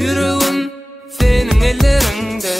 жүрегім сенің ellerinde.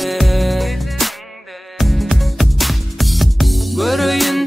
Көрейін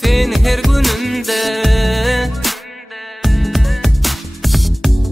сені her gününde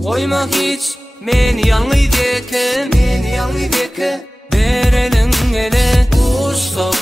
Oyma hiç meni yalnız yeke. Meni yalnız yeke. Berelen ele uçsak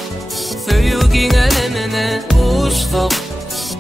söyügin elemine uçsak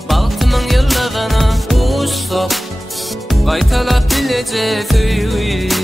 baltımın yıllığına uçsak kaytalap bilece söyüyü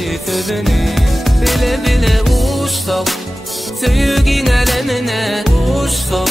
Söyügin elemine Uşsok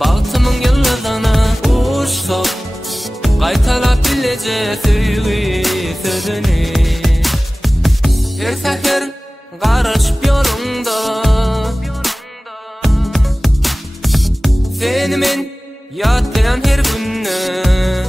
Baltımın yıllavana Uşsok Qaytalap bilece söyügi sözünü. Her sefer qarışıp yolunda. Seni yatlayan her günne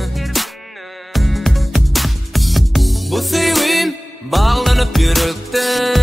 Bu sevgim bağlanıp yürekte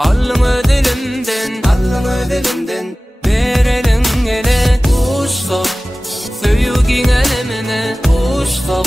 Alın dilimden Alın dilimden Berelin ele uşsok Söyügin elemine uşsok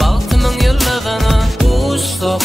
Baltımın yıllavana uşsok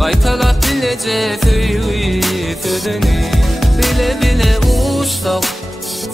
Qaytalap bilece söyügi sözünü Bile bile uşsok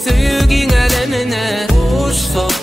Söyügin elemine uşsok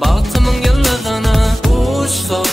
Baltımın yıllavana uşsok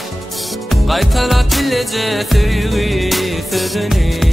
Qaytalap bilece söyügi sözünü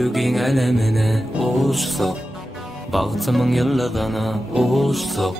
Ögün elemine uçsuk Bağtımın yıllıgına uçsuk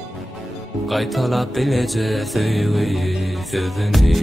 Qaytalap bilece söygüyü sözünü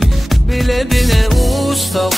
Bile bile uçsuk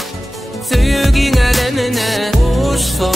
Söygün elemine uçsuk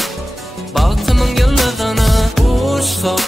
Bağtımın yıllıgına uçsuk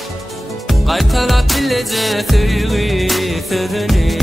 Qaytalap bilece söygüyü sözünü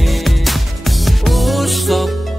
Uçsuk